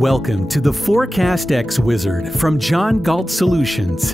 Welcome to the Forecast X Wizard from John Galt Solutions.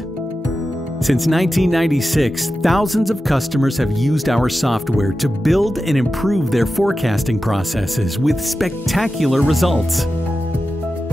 Since 1996, thousands of customers have used our software to build and improve their forecasting processes with spectacular results.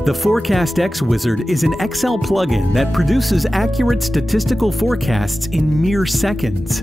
The Forecast X Wizard is an Excel plugin that produces accurate statistical forecasts in mere seconds.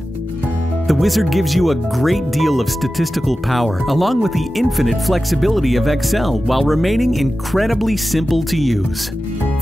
The Wizard gives you a great deal of statistical power, along with the infinite flexibility of Excel, while remaining incredibly simple to use.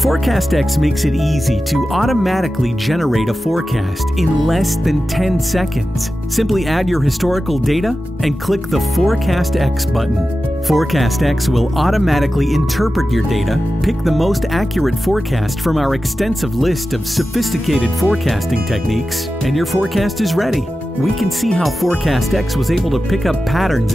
ForecastX makes it easy to automatically generate a forecast in less than 10 seconds. Simply add your historical data and click the Forecast X button. ForecastX will automatically interpret your data, pick the most accurate forecast from our extensive list of sophisticated forecasting techniques, and your forecast is ready we can see how ForecastX was able to pick up patterns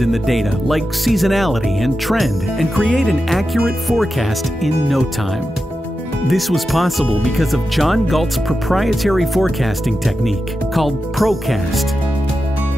in the data like seasonality and trend and create an accurate forecast in no time. This was possible because of John Galt's proprietary forecasting technique called Procast.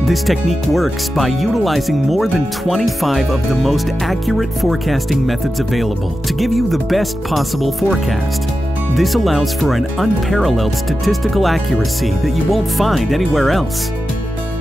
This technique works by utilizing more than 25 of the most accurate forecasting methods available to give you the best possible forecast. This allows for an unparalleled statistical accuracy that you won't find anywhere else.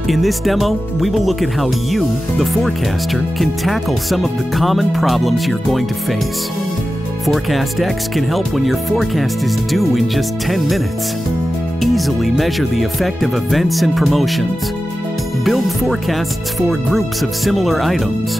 In this demo, we will look at how you, the forecaster, can tackle some of the common problems you're going to face. ForecastX can help when your forecast is due in just 10 minutes. Easily measure the effect of events and promotions. Build forecasts for groups of similar items.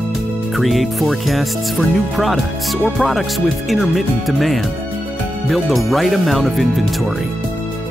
Create forecasts for new products or products with intermittent demand. Build the right amount of inventory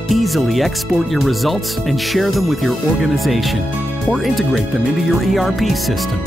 Easily export your results and share them with your organization or integrate them into your ERP system.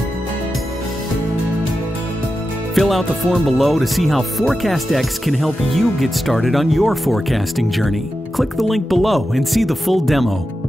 Fill out the form below to see how ForecastX can help you get started on your forecasting journey. Click the link below and see the full demo.